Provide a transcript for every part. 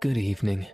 Good evening.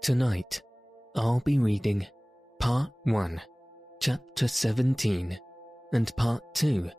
Tonight, I'll be reading Part 1, Chapter 17, and Part 2,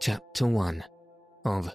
Chapter 1 of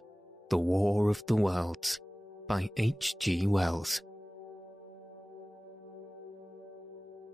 The War of the Worlds by H.G. Wells.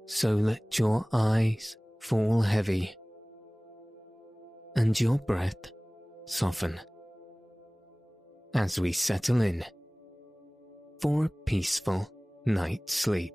So let your eyes fall heavy and your breath soften as we settle in for a peaceful night's sleep.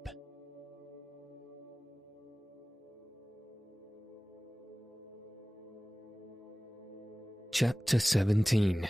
Chapter 17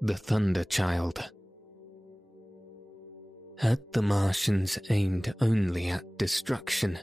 The Thunder Child Had the Martians aimed only at destruction,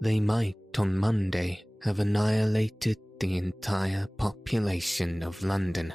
they might on Monday have annihilated the entire population of London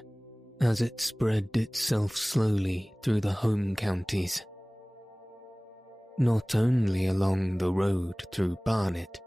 as it spread itself slowly through the home counties. Not only along the road through Barnet,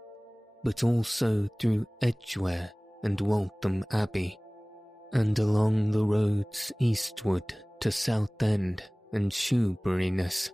but also through Edgware and Waltham Abbey, and along the roads eastward to Southend and Shoeburyness,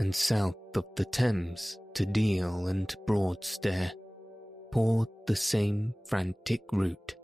and south of the Thames to Deal and Broadstairs, poured the same frantic route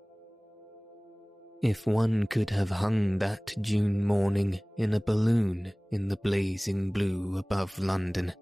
if one could have hung that June morning in a balloon in the blazing blue above London,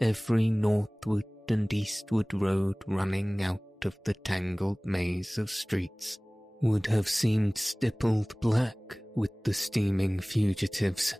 every northward and eastward road running out of the tangled maze of streets would have seemed stippled black with the steaming fugitives,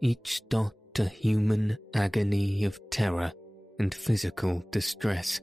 each dot a human agony of terror and physical distress.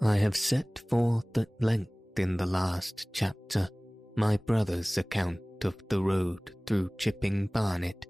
I have set forth at length in the last chapter my brother's account of the road through Chipping Barnet,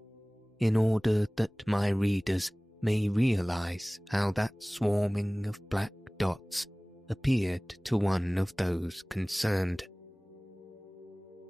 in order that my readers may realize how that swarming of black dots appeared to one of those concerned.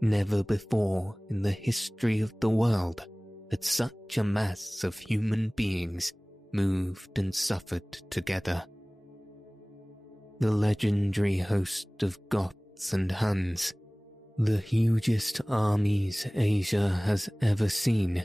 Never before in the history of the world had such a mass of human beings moved and suffered together the legendary host of Goths and Huns, the hugest armies Asia has ever seen,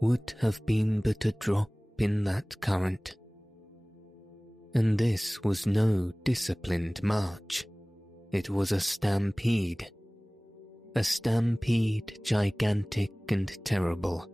would have been but a drop in that current. And this was no disciplined march. It was a stampede. A stampede gigantic and terrible,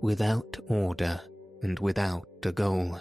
without order and without a goal.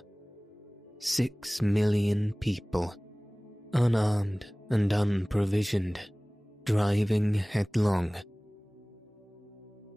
Six million people unarmed and unprovisioned, driving headlong.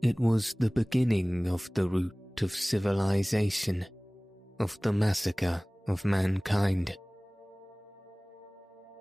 It was the beginning of the route of civilization, of the massacre of mankind.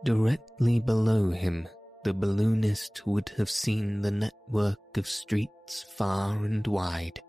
Directly below him, the balloonist would have seen the network of streets far and wide,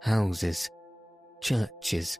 houses, churches,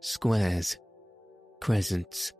squares, crescents,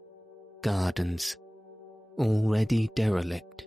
gardens, already derelict,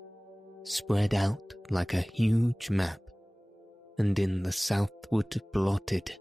spread out like a huge map, and in the southward blotted.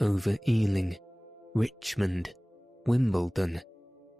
Over Ealing, Richmond, Wimbledon,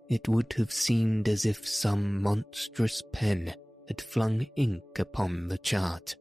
it would have seemed as if some monstrous pen had flung ink upon the chart.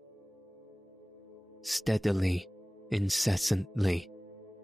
Steadily, incessantly,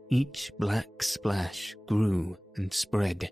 each black splash grew and spread,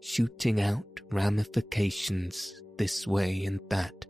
shooting out ramifications this way and that,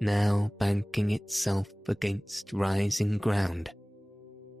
now banking itself against rising ground,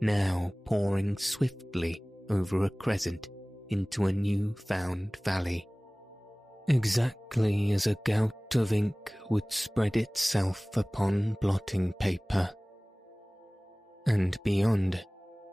now pouring swiftly over a crescent into a new found valley. Exactly as a gout of ink would spread itself upon blotting paper. And beyond,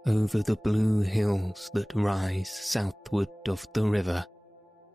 over the blue hills that rise southward of the river,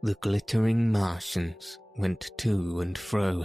the glittering Martians went to and fro,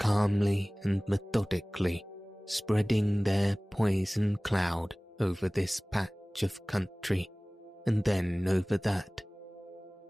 calmly and methodically spreading their poison cloud over this patch of country and then over that,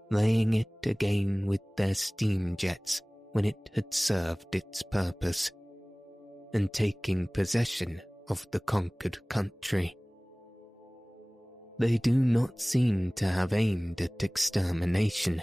laying it again with their steam jets when it had served its purpose, and taking possession of the conquered country. They do not seem to have aimed at extermination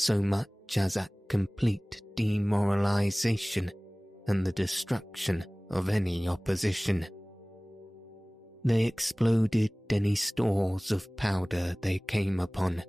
so much as at complete demoralization and the destruction of any opposition. They exploded any stores of powder they came upon,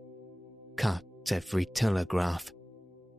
cut every telegraph,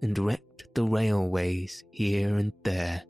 and wrecked the railways here and there.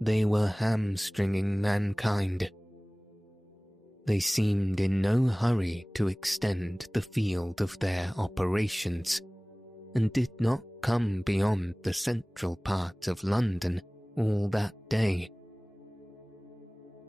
They were hamstringing mankind. They seemed in no hurry to extend the field of their operations, and did not come beyond the central part of London all that day.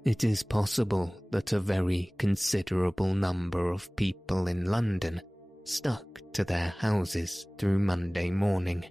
It is possible that a very considerable number of people in London stuck to their houses through Monday morning.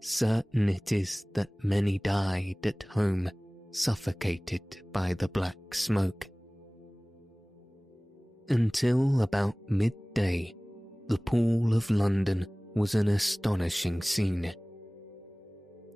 Certain it is that many died at home, suffocated by the black smoke. Until about midday, the Pool of London was an astonishing scene.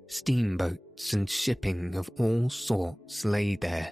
Steamboats and shipping of all sorts lay there,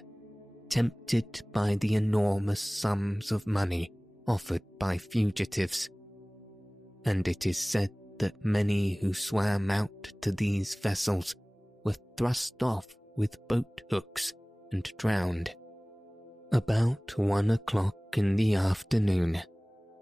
tempted by the enormous sums of money offered by fugitives. And it is said that many who swam out to these vessels were thrust off with boat hooks and drowned. About one o'clock in the afternoon,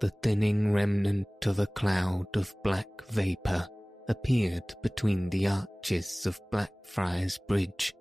the thinning remnant of a cloud of black vapour appeared between the arches of Blackfriars Bridge.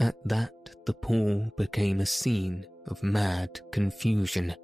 At that, the pool became a scene of mad confusion,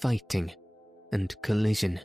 fighting, and collision,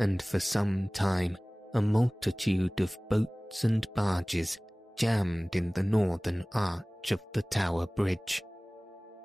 and for some time a multitude of boats and barges jammed in the northern arch of the Tower Bridge,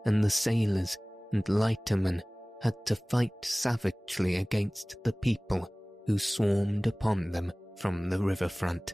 and the sailors and lightermen had to fight savagely against the people who swarmed upon them from the riverfront.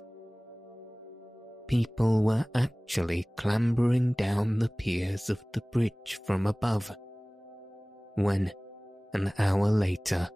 People were actually clambering down the piers of the bridge from above. When, an hour later,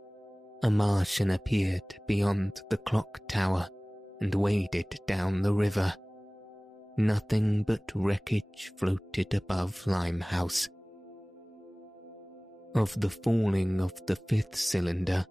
a Martian appeared beyond the clock tower and waded down the river. Nothing but wreckage floated above Limehouse. Of the falling of the fifth cylinder,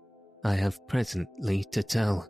I have presently to tell.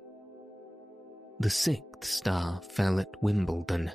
The sixth star fell at Wimbledon.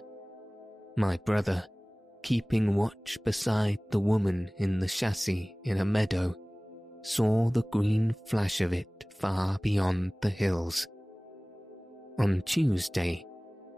My brother, keeping watch beside the woman in the chassis in a meadow, saw the green flash of it far beyond the hills. On Tuesday,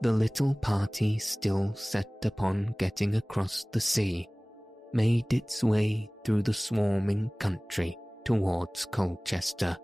the little party still set upon getting across the sea made its way through the swarming country towards Colchester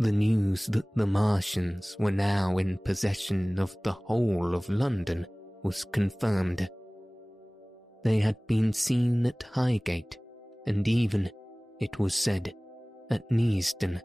the news that the Martians were now in possession of the whole of London was confirmed. They had been seen at Highgate, and even, it was said, at Neasden.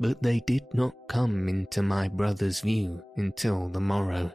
But they did not come into my brother's view until the morrow.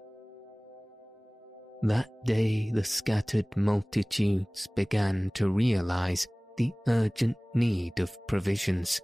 That day the scattered multitudes began to realize the urgent need of provisions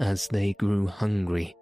as they grew hungry,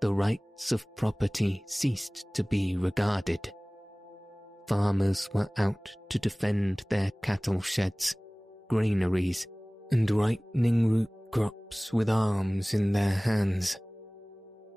the rights of property ceased to be regarded. Farmers were out to defend their cattle sheds, granaries, and ripening root crops with arms in their hands.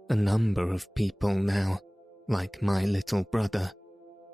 A number of people now, like my little brother,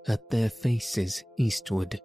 had their faces eastward,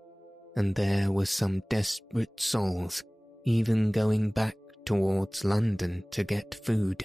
and there were some desperate souls even going back towards London to get food.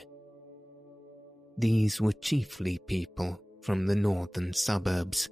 These were chiefly people from the northern suburbs,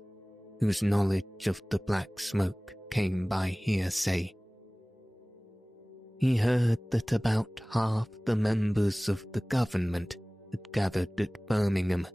whose knowledge of the black smoke came by hearsay. He heard that about half the members of the government had gathered at Birmingham,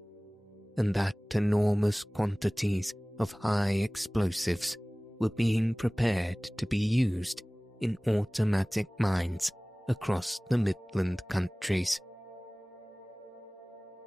and that enormous quantities of high explosives were being prepared to be used in automatic mines across the Midland countries.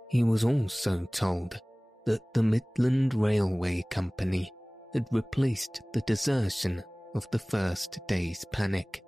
He was also told that the Midland Railway Company had replaced the desertion of the first day's panic,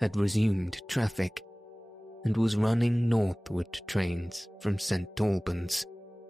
had resumed traffic, and was running northward trains from St. Albans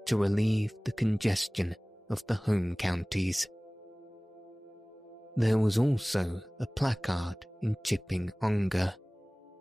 to relieve the congestion of the home counties. There was also a placard in Chipping Ongar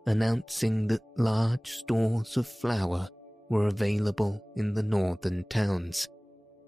announcing that large stores of flour were available in the northern towns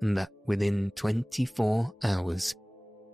and that within 24 hours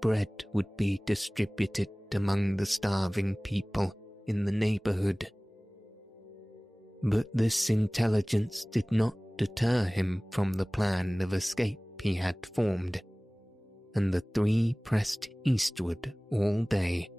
bread would be distributed among the starving people in the neighbourhood. But this intelligence did not deter him from the plan of escape he had formed, and the three pressed eastward all day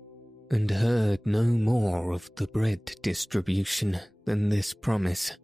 and heard no more of the bread distribution than this promise.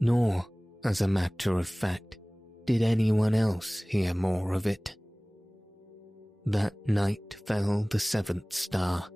Nor, as a matter of fact, did anyone else hear more of it. That night fell the seventh star,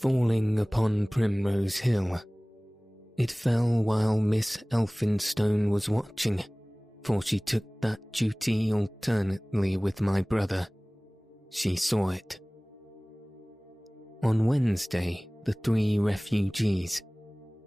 falling upon Primrose Hill. It fell while Miss Elphinstone was watching, for she took that duty alternately with my brother. She saw it. On Wednesday, the three refugees,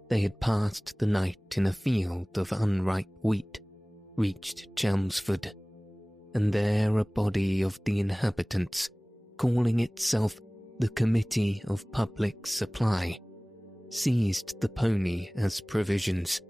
they had passed the night in a field of unripe wheat, reached Chelmsford, and there a body of the inhabitants, calling itself the Committee of Public Supply, seized the pony as provisions,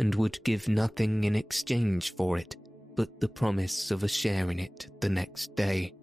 and would give nothing in exchange for it but the promise of a share in it the next day.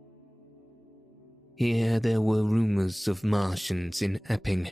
Here there were rumours of Martians in Epping,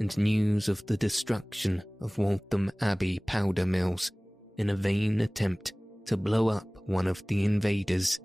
and news of the destruction of Waltham Abbey powder mills in a vain attempt to blow up one of the invaders.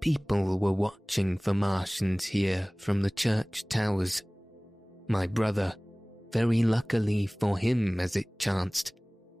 People were watching for Martians here from the church towers. My brother, very luckily for him as it chanced,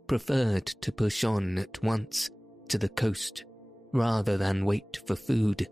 preferred to push on at once to the coast rather than wait for food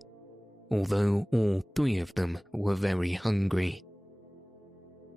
although all three of them were very hungry.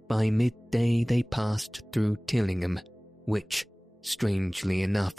By midday they passed through Tillingham, which, strangely enough,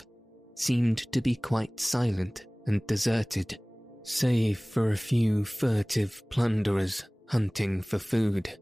seemed to be quite silent and deserted, save for a few furtive plunderers hunting for food.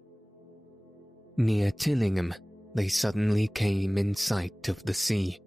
Near Tillingham, they suddenly came in sight of the sea,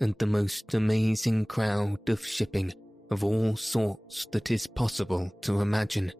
and the most amazing crowd of shipping of all sorts that is possible to imagine.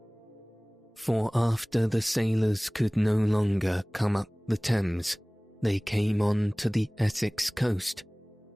For after the sailors could no longer come up the Thames, they came on to the Essex coast,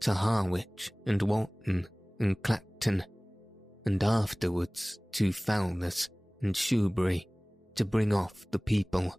to Harwich and Walton and Clacton, and afterwards to Foulness and Shoebury to bring off the people.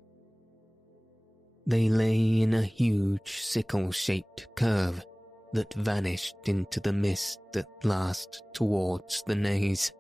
They lay in a huge sickle shaped curve that vanished into the mist at last towards the Naze.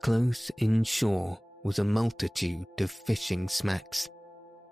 Close inshore was a multitude of fishing smacks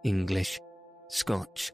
English, Scotch,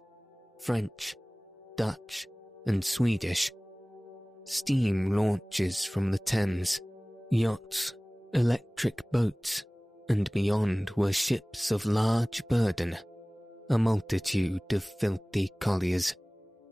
French, Dutch, and Swedish. Steam launches from the Thames, yachts, electric boats, and beyond were ships of large burden, a multitude of filthy colliers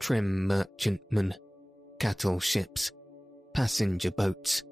trim merchantmen, cattle ships, passenger boats,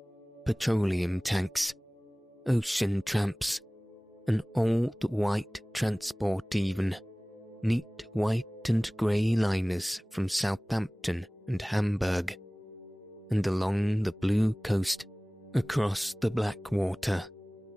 petroleum tanks, ocean tramps, an old white transport even, neat white and grey liners from Southampton and Hamburg, and along the blue coast, across the black water,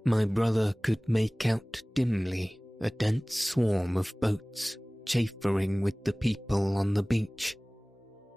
my brother could make out dimly a dense swarm of boats chaffering with the people on the beach,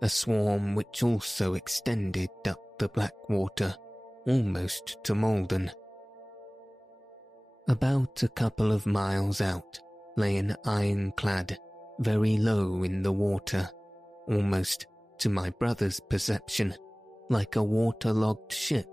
a swarm which also extended up the Blackwater almost to Maldon. About a couple of miles out lay an ironclad very low in the water, almost, to my brother's perception, like a waterlogged ship.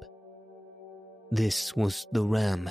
This was the ram,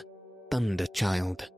Thunder Child.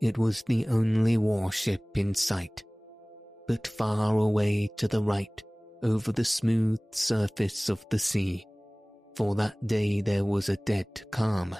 It was the only warship in sight, but far away to the right over the smooth surface of the sea, for that day there was a dead calm,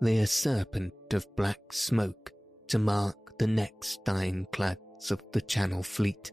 lay a serpent of black smoke to mark the next ironclads of the Channel fleet,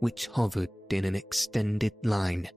which hovered in an extended line,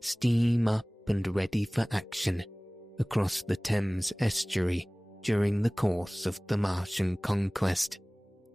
steam up and ready for action across the Thames estuary during the course of the Martian conquest,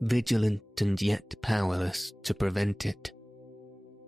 vigilant and yet powerless to prevent it.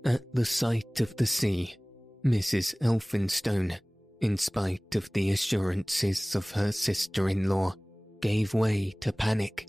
At the sight of the sea, Mrs. Elphinstone, in spite of the assurances of her sister in law, gave way to panic.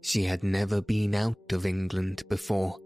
She had never been out of England before.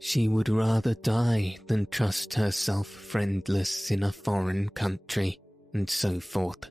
She would rather die than trust herself friendless in a foreign country, and so forth.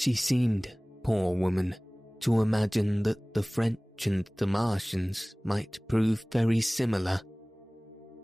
She seemed, poor woman, to imagine that the French and the Martians might prove very similar.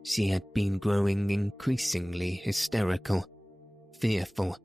She had been growing increasingly hysterical, fearful,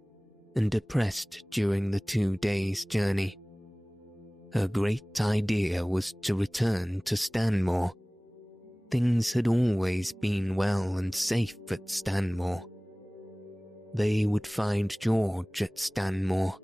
and depressed during the two days' journey. Her great idea was to return to Stanmore. Things had always been well and safe at Stanmore. They would find George at Stanmore.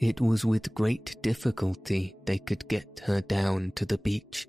It was with great difficulty they could get her down to the beach,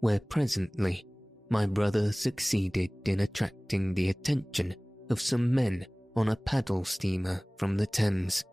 where presently my brother succeeded in attracting the attention of some men on a paddle steamer from the Thames.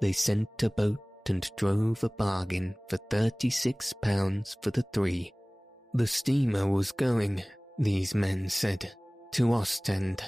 They sent a boat and drove a bargain for £36 for the three. The steamer was going, these men said, to Ostend.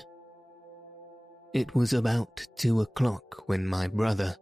It was about two o'clock when my brother,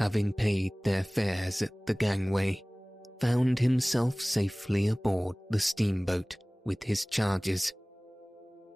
having paid their fares at the gangway, found himself safely aboard the steamboat with his charges.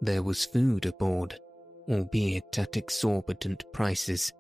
There was food aboard, albeit at exorbitant prices,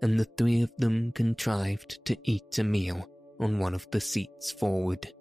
and the three of them contrived to eat a meal on one of the seats forward.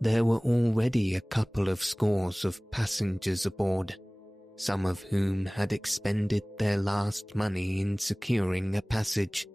There were already a couple of scores of passengers aboard, some of whom had expended their last money in securing a passage,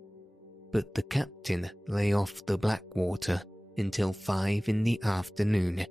but the captain lay off the Blackwater until five in the afternoon,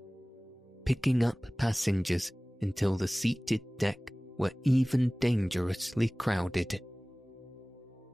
picking up passengers until the seated deck were even dangerously crowded.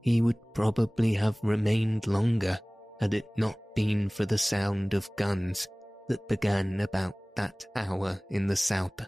He would probably have remained longer had it not been for the sound of guns that began about that hour in the south.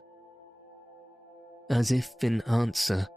As if in answer,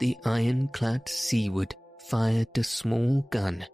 the ironclad Seaward fired a small gun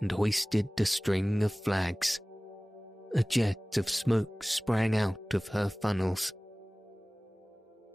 and hoisted a string of flags. A jet of smoke sprang out of her funnels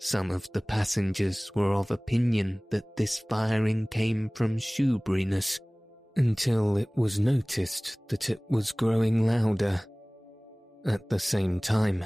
some of the passengers were of opinion that this firing came from Shoeburyness, until it was noticed that it was growing louder. At the same time,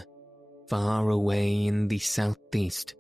far away in the southeast,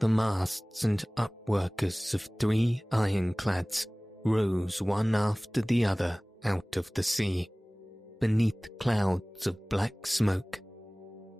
the masts and upperworks of three ironclads rose one after the other out of the sea, beneath clouds of black smoke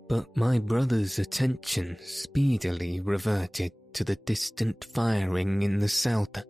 but my brother's attention speedily reverted to the distant firing in the south.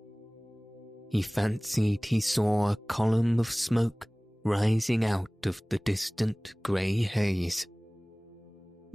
He fancied he saw a column of smoke rising out of the distant grey haze.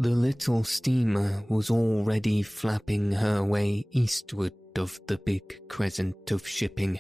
The little steamer was already flapping her way eastward of the big crescent of shipping,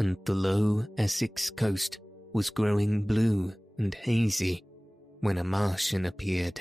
and the low Essex coast was growing blue and hazy when a Martian appeared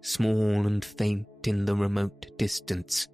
small and faint in the remote distance,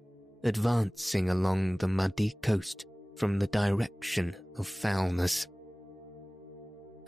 advancing along the muddy coast from the direction of Foulness.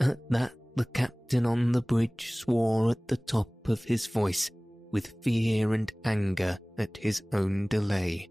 At that the captain on the bridge swore at the top of his voice with fear and anger at his own delay,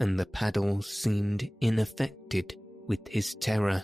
and the paddles seemed unaffected with his terror.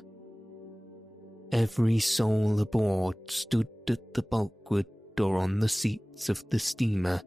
Every soul aboard stood at the bulkhead or on the seats of the steamer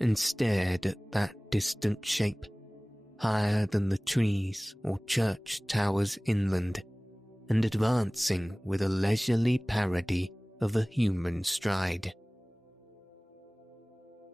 and stared at that distant shape, higher than the trees or church towers inland, and advancing with a leisurely parody of a human stride.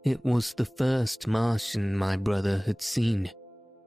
It was the first Martian my brother had seen,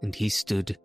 and he stood,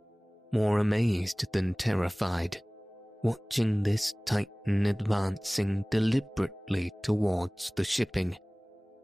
more amazed than terrified, watching this Titan advancing deliberately towards the shipping,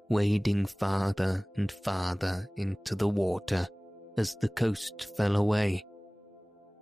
wading farther and farther into the water as the coast fell away.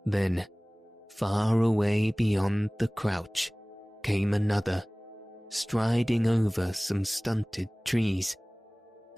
Then, far away beyond the Crouch, came another, striding over some stunted trees,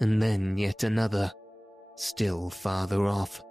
and then yet another, still farther off,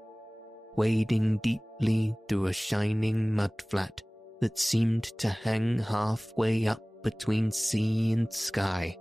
wading deeply through a shining mudflat that seemed to hang halfway up between sea and sky.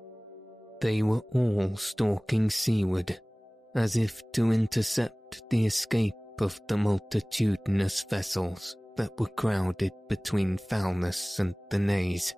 They were all stalking seaward, as if to intercept the escape of the multitudinous vessels that were crowded between Foulness and the Naze.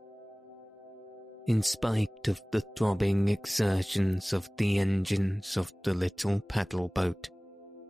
In spite of the throbbing exertions of the engines of the little paddle boat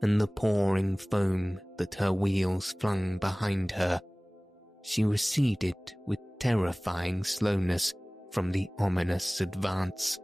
and the pouring foam that her wheels flung behind her, she receded with terrifying slowness from the ominous advance.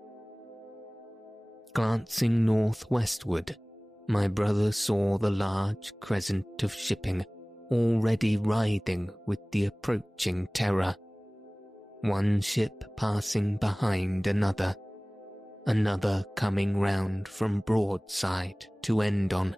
Glancing northwestward, my brother saw the large crescent of shipping already writhing with the approaching terror. One ship passing behind another, another coming round from broadside to end on,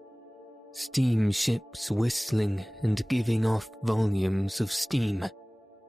steamships whistling and giving off volumes of steam,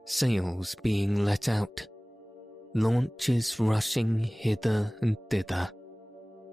sails being let out, launches rushing hither and thither.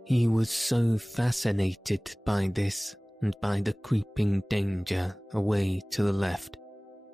He was so fascinated by this and by the creeping danger away to the left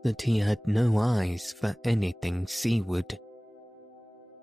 that he had no eyes for anything seaward.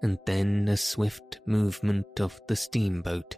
And then a swift movement of the steamboat.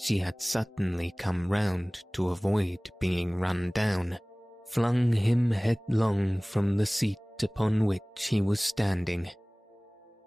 She had suddenly come round to avoid being run down, flung him headlong from the seat upon which he was standing.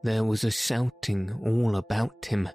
There was a shouting all about him,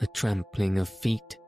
a trampling of feet,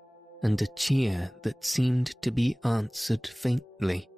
and a cheer that seemed to be answered faintly.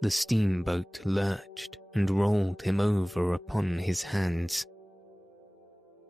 The steamboat lurched and rolled him over upon his hands.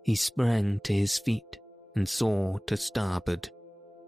He sprang to his feet and saw to starboard,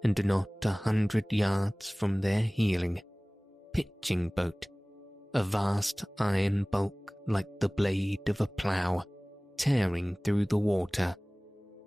and not a hundred yards from their heeling, pitching boat, a vast iron bulk like the blade of a plough, tearing through the water,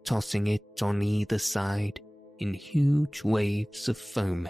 tossing it on either side in huge waves of foam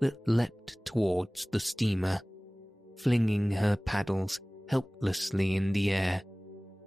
that leapt towards the steamer, flinging her paddles helplessly in the air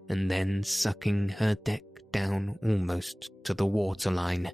and then sucking her deck down almost to the waterline.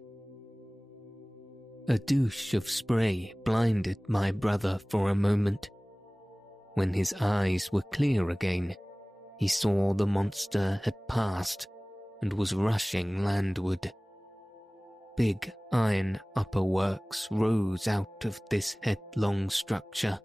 A douche of spray blinded my brother for a moment. When his eyes were clear again, he saw the monster had passed and was rushing landward. Big iron upper works rose out of this headlong structure,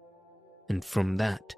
and from that,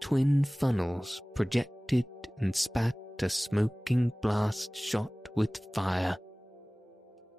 twin funnels projected and spat a smoking blast shot with fire.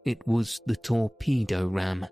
It was the torpedo ram,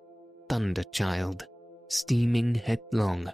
Thunder Child, steaming headlong,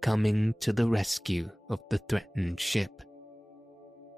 coming to the rescue of the threatened ship.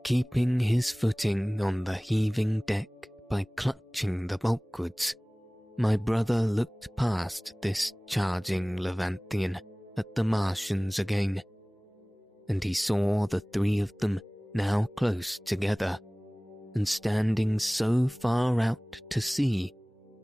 Keeping his footing on the heaving deck by clutching the bulwarks, my brother looked past this charging leviathan at the Martians again, and he saw the three of them now close together and standing so far out to sea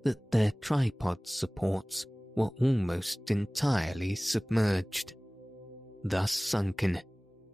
that their tripod supports were almost entirely submerged. Thus sunken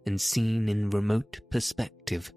and seen in remote perspective,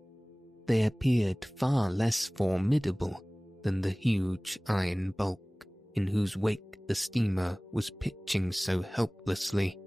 they appeared far less formidable than the huge iron bulk in whose wake the steamer was pitching so helplessly.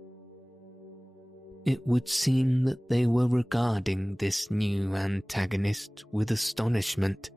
It would seem that they were regarding this new antagonist with astonishment.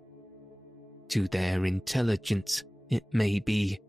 To their intelligence, it may be,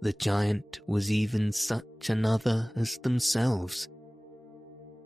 the giant was even such another as themselves.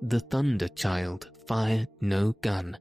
The Thunder Child fired no gun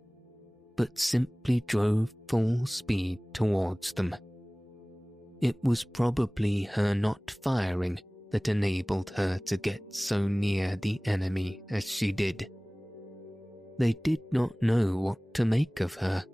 but simply drove full speed towards them. It was probably her not firing that enabled her to get so near the enemy as she did. They did not know what to make of her.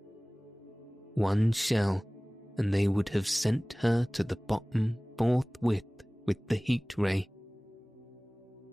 One shell, and they would have sent her to the bottom forthwith with the heat ray.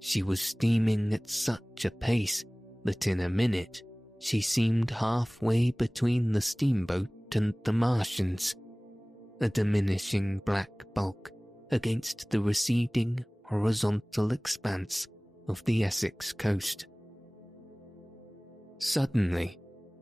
She was steaming at such a pace that in a minute she seemed halfway between the steamboat and the Martians, a diminishing black bulk against the receding horizontal expanse of the Essex coast. Suddenly,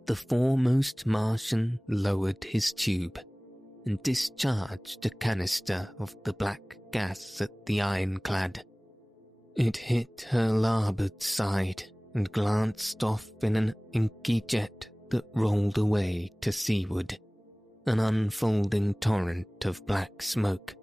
the foremost Martian lowered his tube and discharged a canister of the black gas at the ironclad. It hit her larboard side and glanced off in an inky jet that rolled away to seaward, an unfolding torrent of black smoke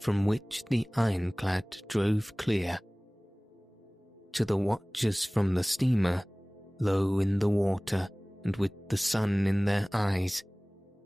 from which the ironclad drove clear. To the watchers from the steamer, low in the water and with the sun in their eyes,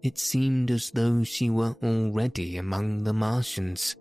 it seemed as though she were already among the Martians.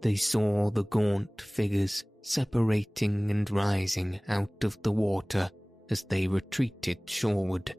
They saw the gaunt figures separating and rising out of the water as they retreated shoreward,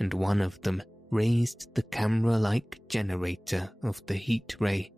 and one of them raised the camera like generator of the heat ray.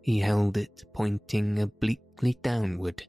He held it pointing obliquely downward,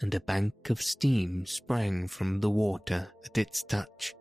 and a bank of steam sprang from the water at its touch.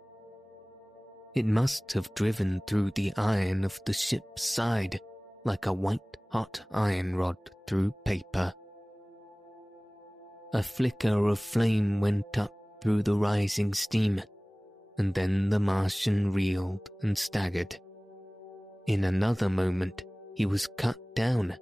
It must have driven through the iron of the ship's side like a white hot iron rod through paper. A flicker of flame went up through the rising steam, and then the Martian reeled and staggered. In another moment, he was cut down,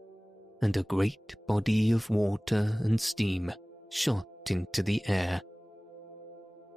and a great body of water and steam shot into the air.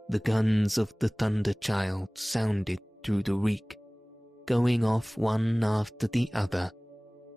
The guns of the Thunder Child sounded through the reek, going off one after the other,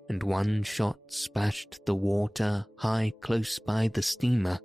and one shot splashed the water high close by the steamer,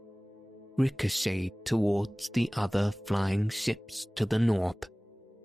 ricocheted towards the other flying ships to the north,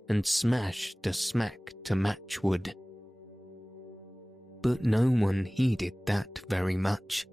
and smashed a smack to matchwood. But no one heeded that very much.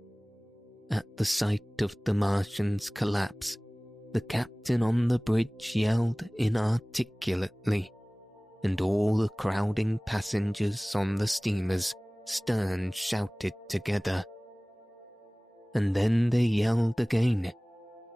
At the sight of the Martian's collapse, the captain on the bridge yelled inarticulately, and all the crowding passengers on the steamer's stern shouted together. And then they yelled again,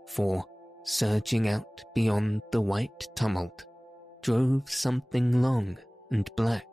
for, surging out beyond the white tumult, drove something long and black,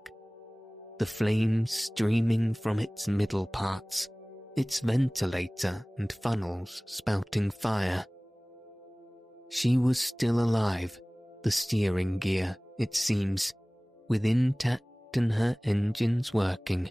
the flames streaming from its middle parts, its ventilator and funnels spouting fire. She was still alive, the steering gear, it seems, with intact and her engines working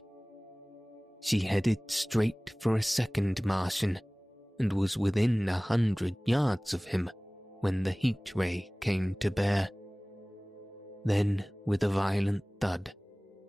she headed straight for a second Martian and was within a hundred yards of him when the heat ray came to bear. Then, with a violent thud,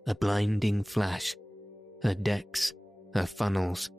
a blinding flash, her decks, her funnels,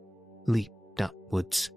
leaped upwards.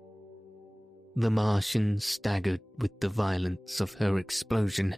The Martian staggered with the violence of her explosion,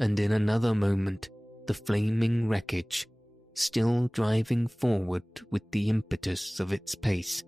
and in another moment the flaming wreckage still driving forward with the impetus of its pace,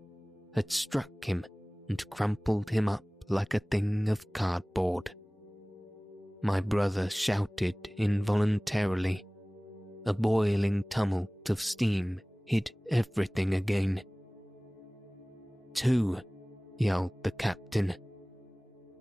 had struck him and crumpled him up like a thing of cardboard. My brother shouted involuntarily. A boiling tumult of steam hid everything again. Two, yelled the captain.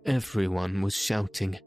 Everyone was shouting.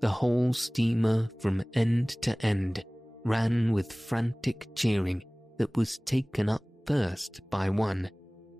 The whole steamer from end to end ran with frantic cheering that was taken up first by one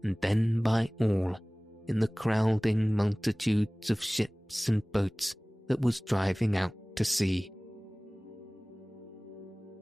and then by all in the crowding multitudes of ships and boats that was driving out to sea.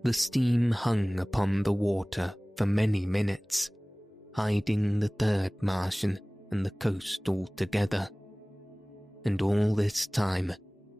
The steam hung upon the water for many minutes, hiding the third Martian and the coast altogether. And all this time,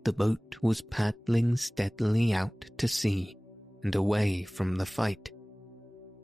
the boat was paddling steadily out to sea and away from the fight.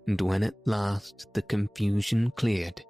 And when at last the confusion cleared,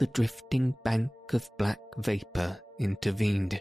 the drifting bank of black vapour intervened,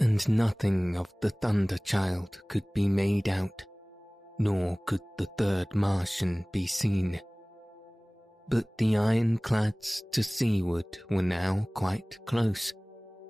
and nothing of the Thunder Child could be made out, nor could the third Martian be seen. But the ironclads to seaward were now quite close,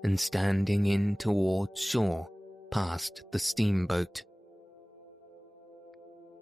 and standing in towards shore past the steamboat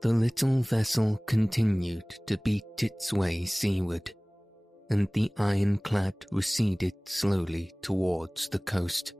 the little vessel continued to beat its way seaward, and the ironclad receded slowly towards the coast,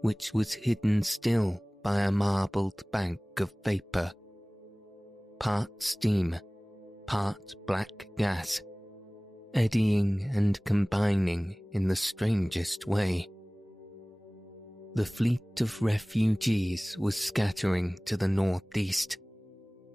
which was hidden still by a marbled bank of vapour. Part steam, part black gas, eddying and combining in the strangest way. The fleet of refugees was scattering to the northeast,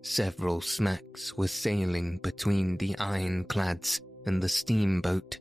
Several smacks were sailing between the ironclads, and the steamboat.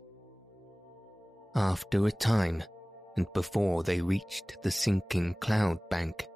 After a time, and before they reached the sinking cloud bank,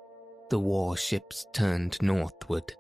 the warships turned northward,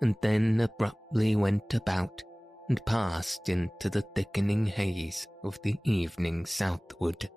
and then abruptly went about and passed into the thickening haze of the evening southward.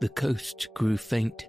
The coast grew faint,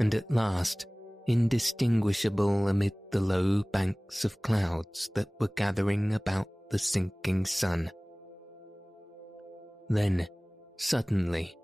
and at last indistinguishable amid the low banks of clouds that were gathering about the sinking sun. Then, suddenly,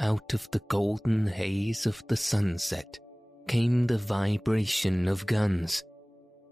out of the golden haze of the sunset came the vibration of guns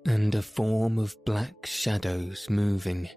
and a form of black shadows moving.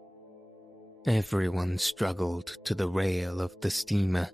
Everyone struggled to the rail of the steamer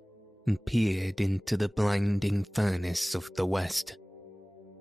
and peered into the blinding furnace of the west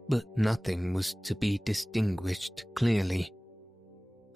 but nothing was to be distinguished clearly.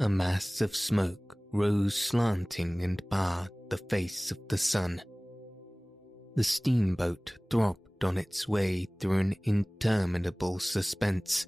A mass of smoke rose slanting and barred the face of the sun. The steamboat throbbed on its way through an interminable suspense.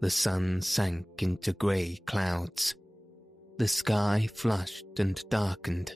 The sun sank into grey clouds. The sky flushed and darkened.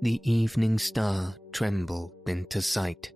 The evening star trembled into sight.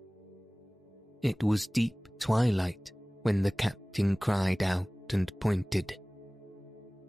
It was deep twilight when the captain cried out and pointed.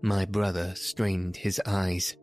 My brother strained his eyes.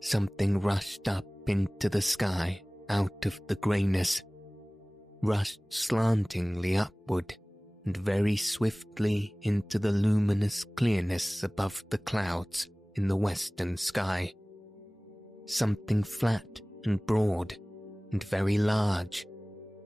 Something rushed up into the sky out of the greyness, rushed slantingly upward and very swiftly into the luminous clearness above the clouds in the western sky. Something flat and broad and very large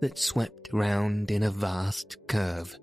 that swept round in a vast curve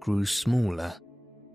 grew smaller,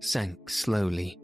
sank slowly,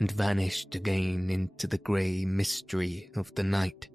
and vanished again into the grey mystery of the night.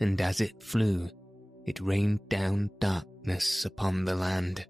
And as it flew, it rained down darkness upon the land.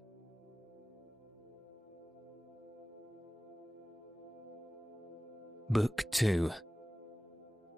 Book 2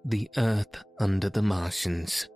The Earth Under the Martians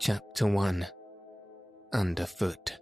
Chapter 1 Underfoot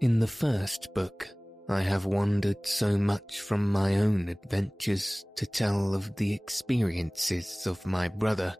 In the first book, I have wandered so much from my own adventures to tell of the experiences of my brother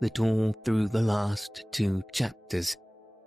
that all through the last two chapters,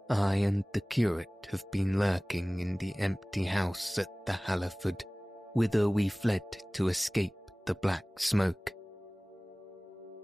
I and the curate have been lurking in the empty house at the Halliford, whither we fled to escape the black smoke.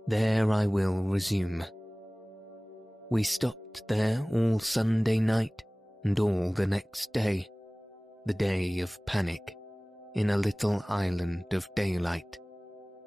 There I will resume. We stopped there all Sunday night and all the next day, the day of panic, in a little island of daylight,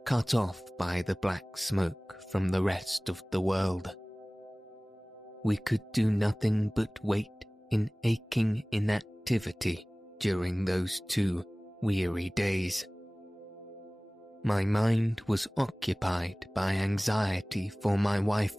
cut off by the black smoke from the rest of the world. We could do nothing but wait in aching inactivity during those two weary days. My mind was occupied by anxiety for my wife.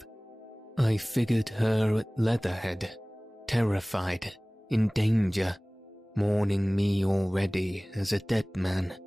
I figured her at Leatherhead terrified, in danger, mourning me already as a dead man.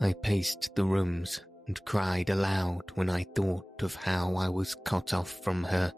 I paced the rooms and cried aloud when I thought of how I was cut off from her,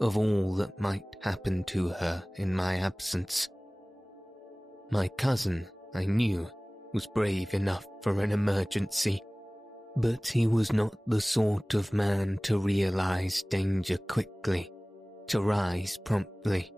of all that might happen to her in my absence. My cousin, I knew, was brave enough for an emergency, but he was not the sort of man to realize danger quickly to rise promptly.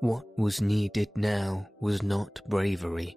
What was needed now was not bravery,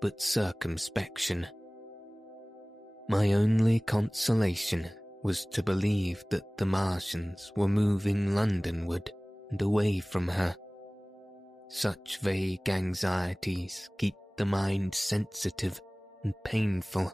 but circumspection. My only consolation was to believe that the Martians were moving Londonward and away from her. Such vague anxieties keep the mind sensitive and painful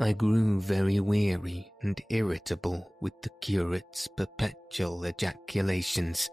I grew very weary and irritable with the curate's perpetual ejaculations.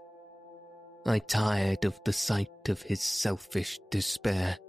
I tired of the sight of his selfish despair.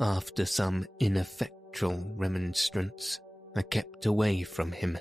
After some ineffectual remonstrance, I kept away from him,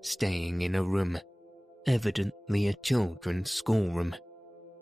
staying in a room, evidently a children's schoolroom,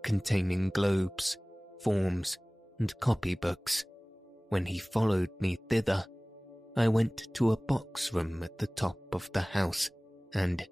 containing globes, forms, and copybooks, when he followed me thither I went to a box room at the top of the house and,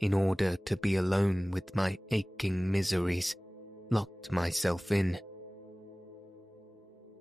in order to be alone with my aching miseries, locked myself in.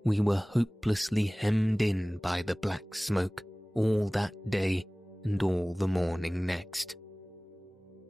We were hopelessly hemmed in by the black smoke all that day and all the morning next.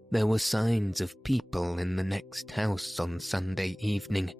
There were signs of people in the next house on Sunday evening,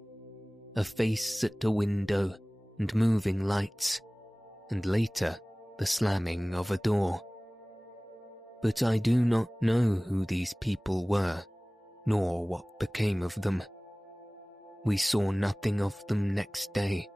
a face at a window and moving lights, and later the slamming of a door. But I do not know who these people were, nor what became of them. We saw nothing of them next day.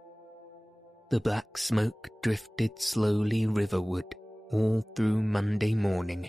The black smoke drifted slowly riverward all through Monday morning,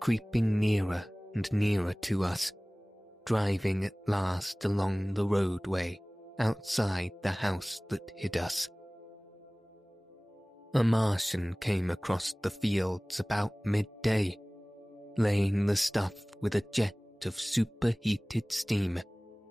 creeping nearer and nearer to us, driving at last along the roadway outside the house that hid us. A Martian came across the fields about midday, laying the stuff with a jet of superheated steam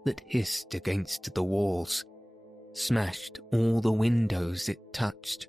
that hissed against the walls, smashed all the windows it touched,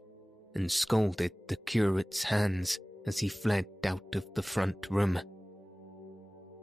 and scalded the curate's hands as he fled out of the front room.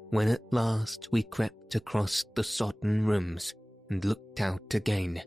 When at last we crept across the sodden rooms and looked out again,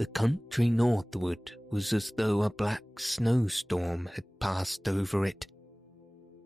the country northward was as though a black snowstorm had passed over it.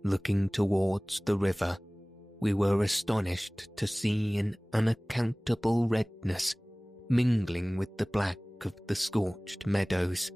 Looking towards the river, we were astonished to see an unaccountable redness mingling with the black of the scorched meadows.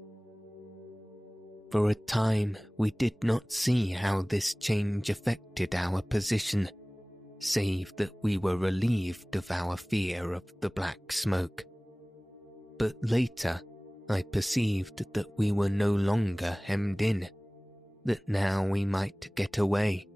For a time we did not see how this change affected our position, save that we were relieved of our fear of the black smoke. But later I perceived that we were no longer hemmed in, that now we might get away.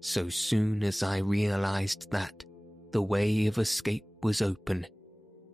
So soon as I realized that, the way of escape was open,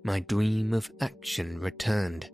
my dream of action returned.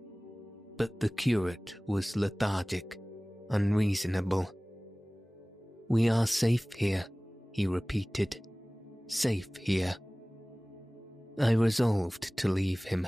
But the curate was lethargic, unreasonable. We are safe here, he repeated. Safe here. I resolved to leave him.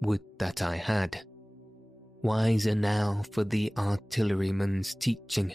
Would that I had. Wiser now for the artilleryman's teaching,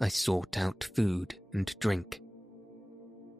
I sought out food and drink.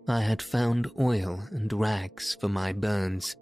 I had found oil and rags for my burns,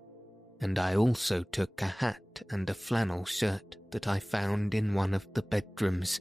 and I also took a hat and a flannel shirt that I found in one of the bedrooms.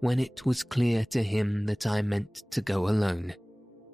When it was clear to him that I meant to go alone,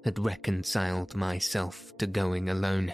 had reconciled myself to going alone,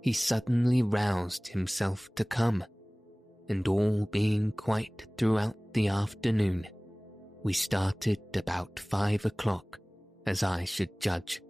he suddenly roused himself to come, and all being quiet throughout the afternoon, we started about five o'clock, as I should judge,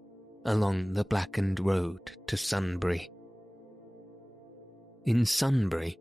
along the blackened road to Sunbury. In Sunbury,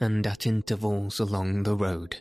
and at intervals along the road,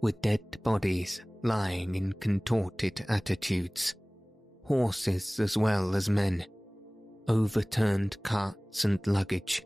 were dead bodies lying in contorted attitudes, horses as well as men, overturned carts and luggage,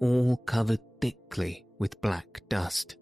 all covered thickly with black dust.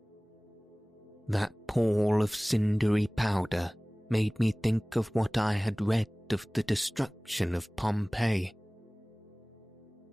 That pall of cindery powder made me think of what I had read of the destruction of Pompeii.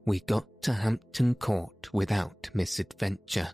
We got to Hampton Court without misadventure,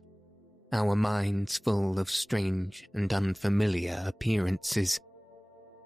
our minds full of strange and unfamiliar appearances,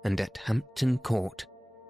and at Hampton Court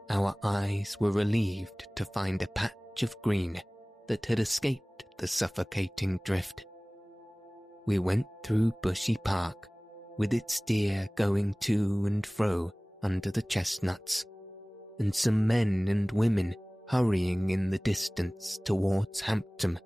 our eyes were relieved to find a patch of green that had escaped the suffocating drift. We went through Bushey Park, with its deer going to and fro under the chestnuts, and some men and women hurrying in the distance towards Hampton,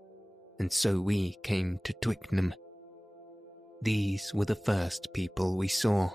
and so we came to Twickenham. These were the first people we saw.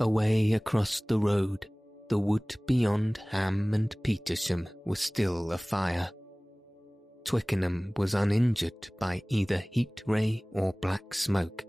Away across the road, the wood beyond Ham and Petersham was still afire. Twickenham was uninjured by either heat ray or black smoke,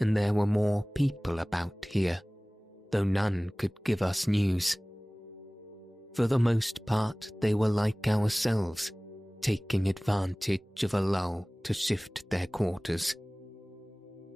and there were more people about here, though none could give us news. For the most part, they were like ourselves, taking advantage of a lull to shift their quarters.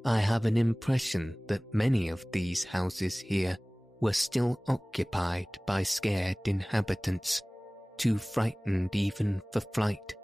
I have an impression that many of these houses here were still occupied by scared inhabitants, too frightened even for flight.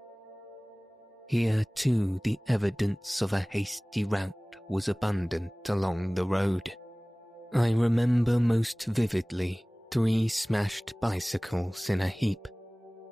Here too the evidence of a hasty rout was abundant along the road. I remember most vividly three smashed bicycles in a heap,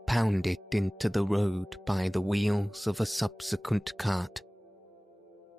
pounded into the road by the wheels of a subsequent cart.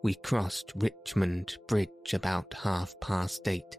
We crossed Richmond Bridge about half past eight.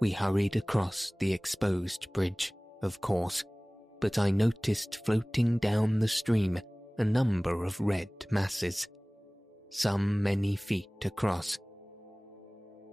We hurried across the exposed bridge, of course, but I noticed floating down the stream a number of red masses, some many feet across.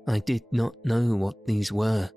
I did not know what these were.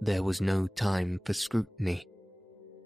There was no time for scrutiny,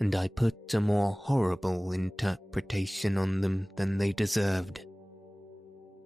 and I put a more horrible interpretation on them than they deserved.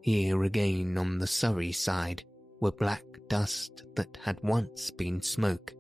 Here again on the Surrey side were black dust that had once been smoke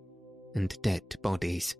and dead bodies,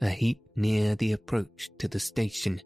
a heap near the approach to the station,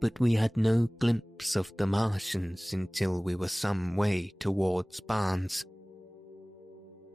but we had no glimpse of the Martians until we were some way towards Barnes.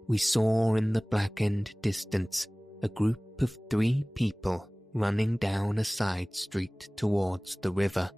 We saw in the blackened distance a group of three people running down a side street towards the river,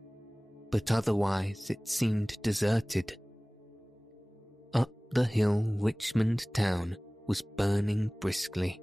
but otherwise it seemed deserted. The hill Richmond town was burning briskly.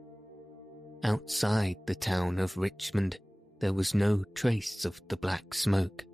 Outside the town of Richmond there was no trace of the black smoke.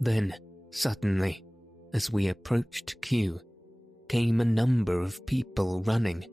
Then, suddenly, as we approached Kew, came a number of people running,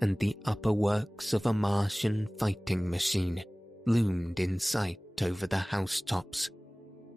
and the upper works of a Martian fighting machine loomed in sight over the housetops,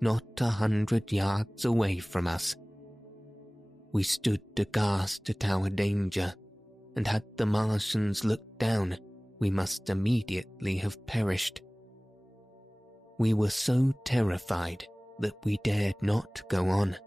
not a hundred yards away from us. We stood aghast at our danger, and had the Martians looked down, we must immediately have perished. We were so terrified that we dared not go on,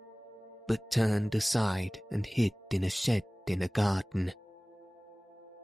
but turned aside and hid in a shed in a garden.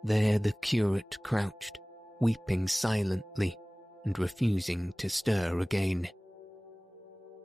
There the curate crouched, weeping silently and refusing to stir again.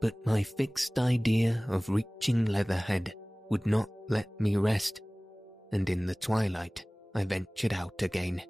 But my fixed idea of reaching Leatherhead would not let me rest, and in the twilight I ventured out again.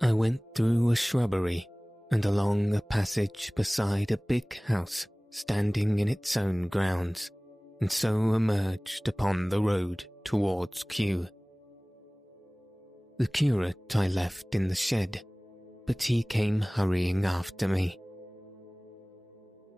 I went through a shrubbery and along a passage beside a big house standing in its own grounds, and so emerged upon the road towards Kew. The curate I left in the shed, but he came hurrying after me.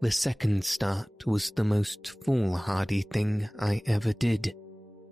The second start was the most foolhardy thing I ever did,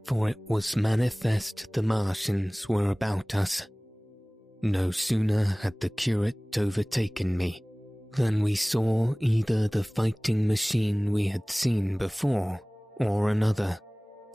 for it was manifest the Martians were about us no sooner had the curate overtaken me than we saw either the fighting machine we had seen before or another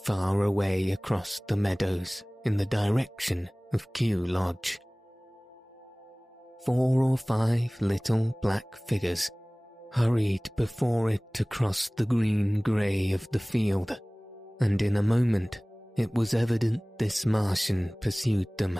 far away across the meadows in the direction of Kew Lodge. Four or five little black figures hurried before it across the green grey of the field, and in a moment it was evident this Martian pursued them.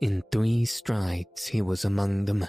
In three strides he was among them,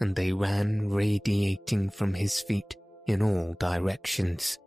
and they ran radiating from his feet in all directions.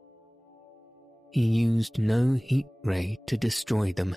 He used no heat ray to destroy them,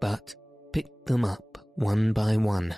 but picked them up one by one.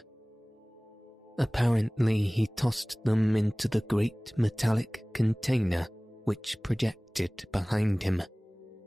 Apparently, he tossed them into the great metallic container which projected behind him,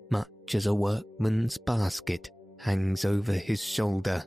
much as a workman's basket hangs over his shoulder.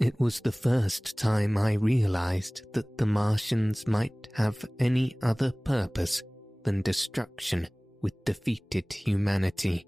It was the first time I realized that the Martians might have any other purpose than destruction with defeated humanity.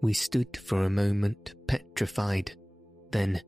We stood for a moment petrified, then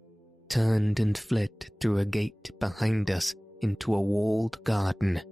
turned and fled through a gate behind us into a walled garden,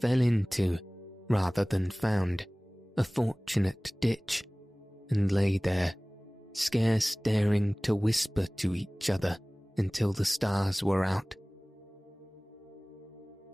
fell into, rather than found, a fortunate ditch, and lay there scarce daring to whisper to each other until the stars were out.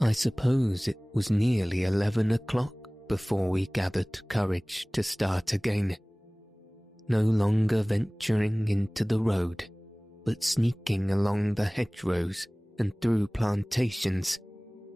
I suppose it was nearly eleven o'clock before we gathered courage to start again, no longer venturing into the road, but sneaking along the hedgerows and through plantations,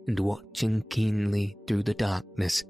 and watching keenly through the darkness,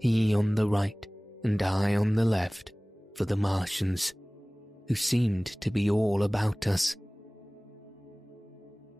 he on the right and I on the left, for the Martians who seemed to be all about us.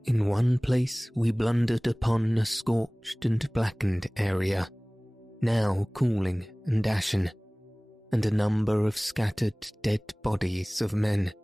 In one place we blundered upon a scorched and blackened area, now cooling and ashen, and a number of scattered dead bodies of men,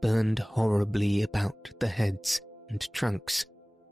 burned horribly about the heads and trunks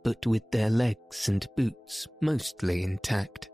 but with their legs and boots mostly intact,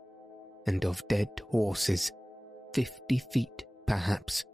and of dead horses, fifty feet perhaps,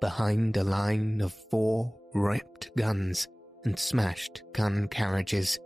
behind a line of four ripped guns and smashed gun carriages.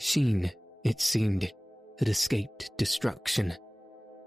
Sheen, it seemed, had escaped destruction,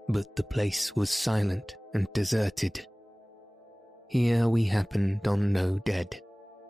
but the place was silent and deserted. Here we happened on no dead,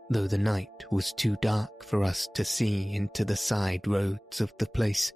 though the night was too dark for us to see into the side roads of the place.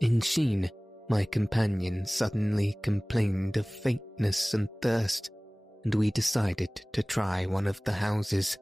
In Sheen, my companion suddenly complained of faintness and thirst, and we decided to try one of the houses.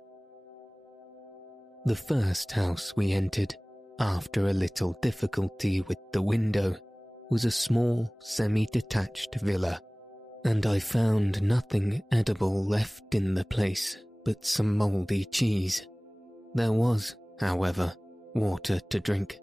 The first house we entered, after a little difficulty with the window, was a small semi-detached villa, and I found nothing edible left in the place but some mouldy cheese. There was, however, water to drink,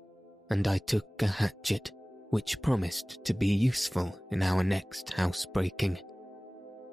and I took a hatchet, which promised to be useful in our next housebreaking.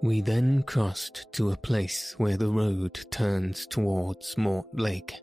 We then crossed to a place where the road turns towards Mortlake.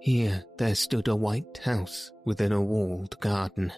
Here there stood a white house within a walled garden,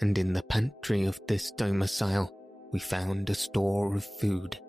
and in the pantry of this domicile we found a store of food.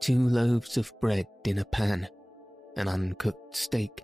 Two loaves of bread in a pan, an uncooked steak,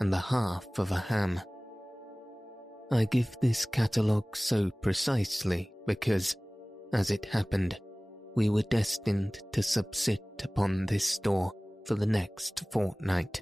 and the half of a ham. I give this catalogue so precisely because, as it happened, we were destined to subsist upon this store for the next fortnight.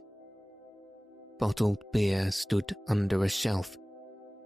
Bottled beer stood under a shelf,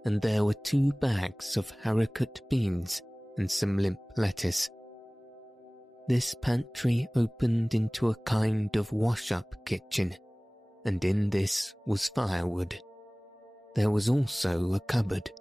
and there were two bags of haricot beans and some limp lettuce. This pantry opened into a kind of wash-up kitchen, and in this was firewood. There was also a cupboard,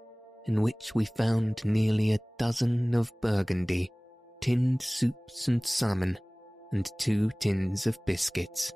in which we found nearly a dozen of burgundy, tinned soups and salmon, and two tins of biscuits.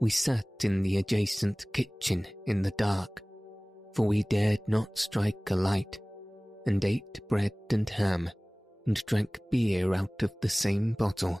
We sat in the adjacent kitchen in the dark, for we dared not strike a light, and ate bread and ham, and drank beer out of the same bottle.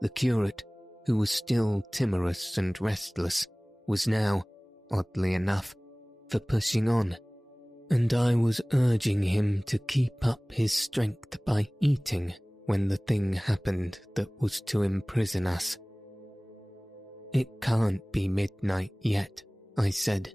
The curate, who was still timorous and restless, was now, oddly enough, for pushing on, and I was urging him to keep up his strength by eating when the thing happened that was to imprison us. It can't be midnight yet, I said,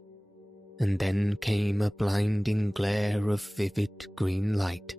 and then came a blinding glare of vivid green light.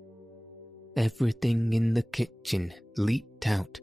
Everything in the kitchen leaped out,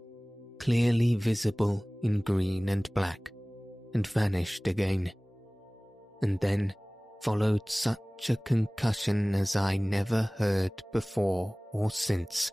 clearly visible in green and black, and vanished again. And then followed such a concussion as I never heard before or since.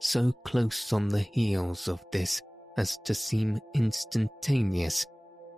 So close on the heels of this as to seem instantaneous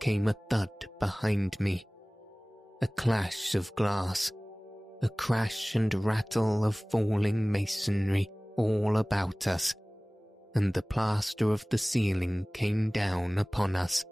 came a thud behind me, a clash of glass, a crash and rattle of falling masonry all about us, and the plaster of the ceiling came down upon us,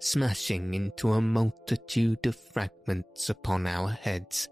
smashing into a multitude of fragments upon our heads.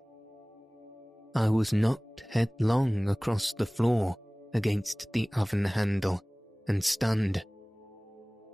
I was knocked headlong across the floor against the oven handle and stunned.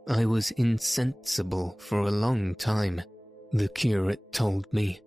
I was insensible for a long time, the curate told me,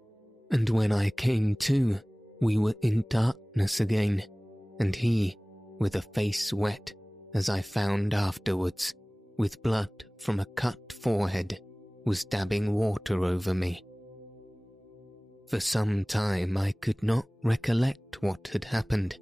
and when I came to, we were in darkness again, and he, with a face wet, as I found afterwards, with blood from a cut forehead, was dabbing water over me. For some time I could not recollect what had happened.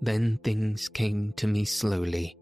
Then things came to me slowly.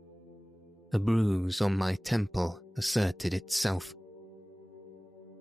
A bruise on my temple asserted itself.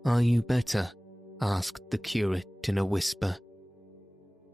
Are you better? asked the curate in a whisper.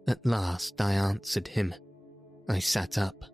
At last I answered him. I sat up.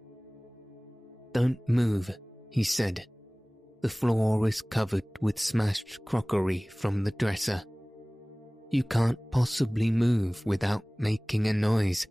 Don't move, he said. The floor is covered with smashed crockery from the dresser. You can't possibly move without making a noise,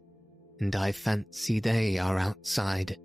and I fancy they are outside.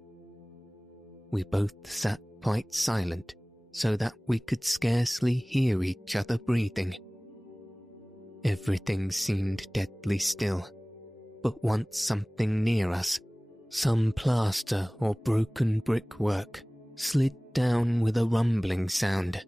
We both sat quite silent so that we could scarcely hear each other breathing. Everything seemed deadly still but once something near us, some plaster or broken brickwork, slid down with a rumbling sound.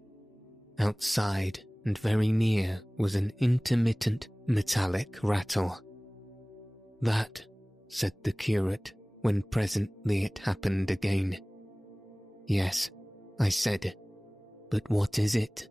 Outside, and very near was an intermittent metallic rattle. That, said the curate, when presently it happened again. Yes, I said, but what is it?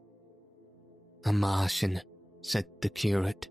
A Martian, said the curate.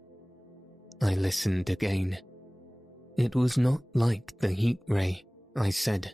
I listened again. It was not like the heat ray, I said,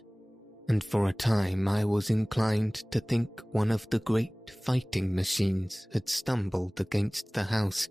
and for a time I was inclined to think one of the great fighting machines had stumbled against the house,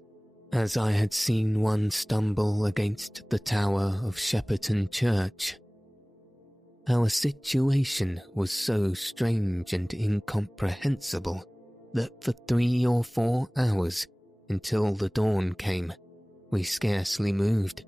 as I had seen one stumble against the tower of Shepperton Church. Our situation was so strange and incomprehensible that for three or four hours, until the dawn came, we scarcely moved.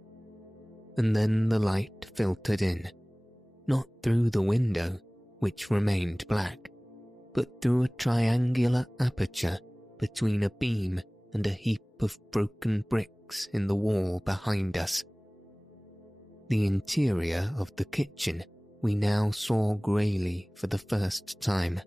And then the light filtered in, not through the window, which remained black, but through a triangular aperture between a beam and a heap of broken bricks in the wall behind us. The interior of the kitchen we now saw greyly for the first time.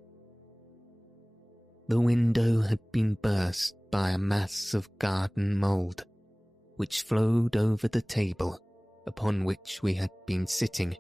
The window had been burst by a mass of garden mould, which flowed over the table upon which we had been sitting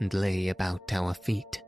and lay about our feet.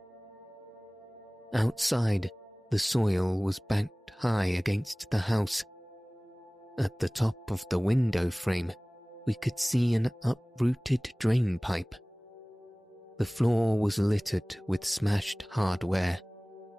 Outside, the soil was banked high against the house. At the top of the window frame, we could see an uprooted drain pipe. The floor was littered with smashed hardware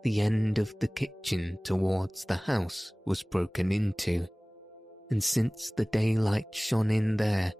the end of the kitchen towards the house was broken into, and since the daylight shone in there,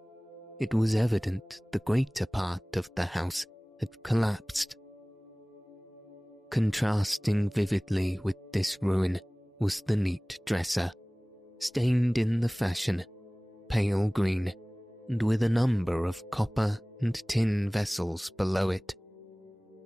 it was evident the greater part of the house had collapsed. Contrasting vividly with this ruin was the neat dresser, stained in the fashion, pale green, and with a number of copper and tin vessels below it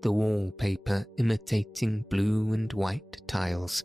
the wallpaper imitating blue and white tiles,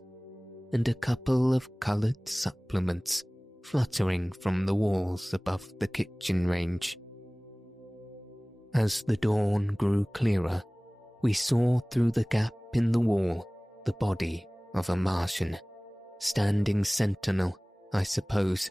and a couple of coloured supplements fluttering from the walls above the kitchen range. As the dawn grew clearer, we saw through the gap in the wall the body of a Martian, standing sentinel, I suppose,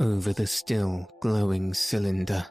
over the still glowing cylinder.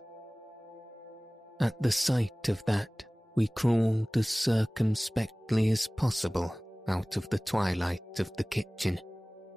At the sight of that we crawled as circumspectly as possible out of the twilight of the kitchen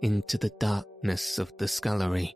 into the darkness of the scullery.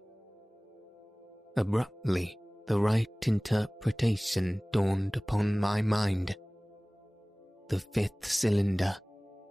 Abruptly, the right interpretation dawned upon my mind. The fifth cylinder,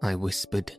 I whispered,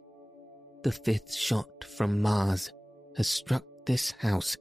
the fifth shot from Mars has struck this house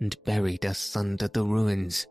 and buried us under the ruins.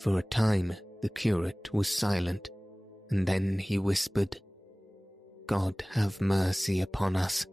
For a time, the curate was silent and then he whispered, God have mercy upon us.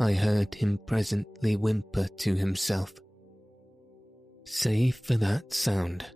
I heard him presently whimper to himself. Save for that sound,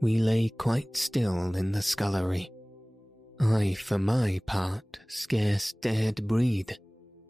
we lay quite still in the scullery. I, for my part, scarce dared breathe,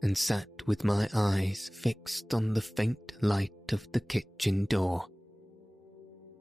and sat with my eyes fixed on the faint light of the kitchen door.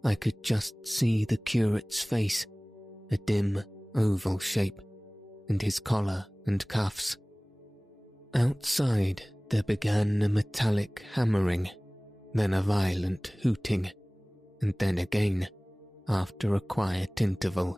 I could just see the curate's face, a dim, oval shape, and his collar and cuffs. Outside there began a metallic hammering, then a violent hooting, and then again, after a quiet interval,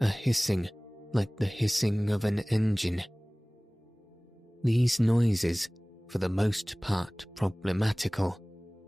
a hissing like the hissing of an engine. These noises, for the most part problematical,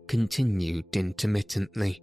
continued intermittently,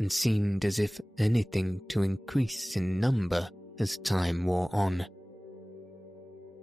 and seemed as if anything to increase in number as time wore on.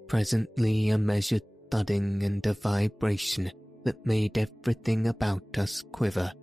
Presently, a measured thudding and a vibration that made everything about us quiver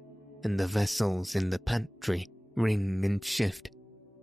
and the vessels in the pantry ring and shift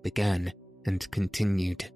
began and continued.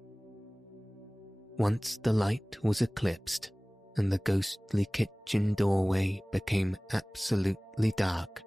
Once the light was eclipsed and the ghostly kitchen doorway became absolutely dark.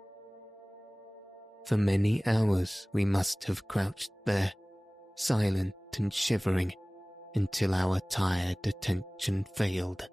For many hours we must have crouched there, silent and shivering until our tired attention failed.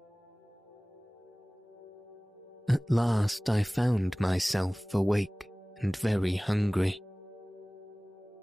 At last I found myself awake and very hungry.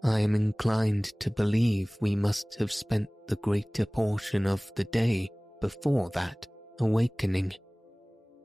I am inclined to believe we must have spent the greater portion of the day before that awakening.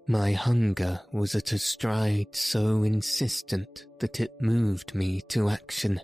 My hunger was at a stride so insistent that it moved me to action.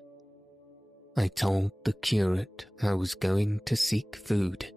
I told the curate I was going to seek food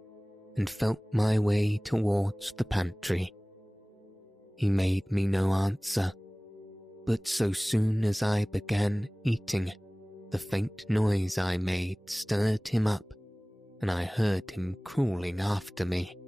and felt my way towards the pantry. He made me no answer, but so soon as I began eating, the faint noise I made stirred him up, and I heard him crawling after me.